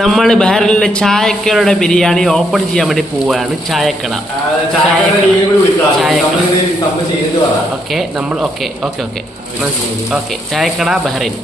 നമ്മൾ ബഹറിലെ ചായക്കടയുടെ ബിരിയാണി ഓപ്പൺ ചെയ്യാൻ വേണ്ടി പോവുകയാണ്. ചായക്കട. ഓക്കെ നമ്മൾ ഓക്കെ ഓക്കെ ഓക്കെ. ഓക്കെ ചായക്കട ബഹ്റൈൻ.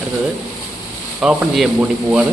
അടുത്തത്. ഓപ്പൺ ചെയ്യാൻ വേണ്ടി പോവാണ്.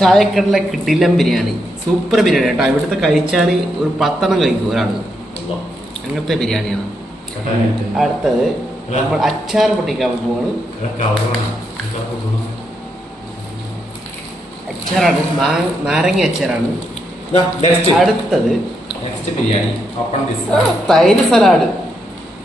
ചായക്കടയിലെ കിടിലം ബിരിയാണി. സൂപ്പർ ബിരിയാണി കേട്ടോ. ഇവിടുത്തെ കഴിച്ചാൽ ഒരു പത്തെണ്ണം കഴിക്കും ഒരാൾ അങ്ങനത്തെ ബിരിയാണിയാണ്. അടുത്തത് നമ്മൾ അച്ചാർ പൊട്ടിക്കാൻ പോവാണ്. അച്ചാറാണ് നാരങ്ങ അച്ചാറാണ്. അടുത്തത് തൈര് സലാഡ്.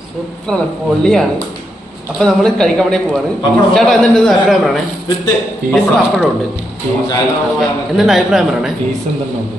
സൂപ്പറാണ് പൊള്ളിയാണ് അപ്പൊ നമ്മൾ കഴിക്കാൻ വേണ്ടി പോവാണ്. ചേട്ടാ എന്തുണ്ട് അഭിപ്രായം പറയണേ വിത്ത് പപ്പടം. ഉണ്ട് എന്തുണ്ട് അഭിപ്രായം പറയണേ പീസ് എന്തെല്ലാം ഉണ്ട്?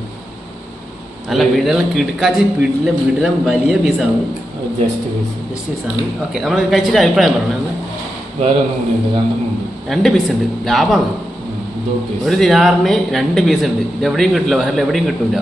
അല്ല വീടെല്ലാം കിടക്കാച്ചി വീട്ടിലെ വിടലം വലിയ പീസാണ് ജസ്റ്റ് പീസ് ജസ്റ്റ് പീസാണ് ഓക്കെ നമ്മൾ കഴിച്ചിട്ട് അഭിപ്രായം പറയണേ വേറെ ഒന്നും കൂടി ഉണ്ട് രണ്ടെണ്ണം ഉണ്ട്. രണ്ട് പീസ് ഉണ്ട്. ലാഭമാണ്. പീസ് ഒരു ദിനാറിന് രണ്ട് പീസ് ഉണ്ട്. ഇത് എവിടെയും കിട്ടില്ല ബഹറിൽ എവിടെയും കിട്ടൂല.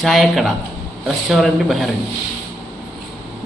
ചായക്കട റെസ്റ്റോറന്റ് ബഹറിൻ.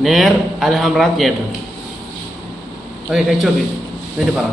നേർ അൽഹംറ തിയേറ്റർ ഓക്കെ കഴിച്ചു നോക്കി. എന്നിട്ട് പറ.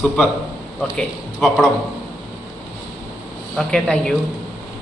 Super. Okay pappadam. Okay thank you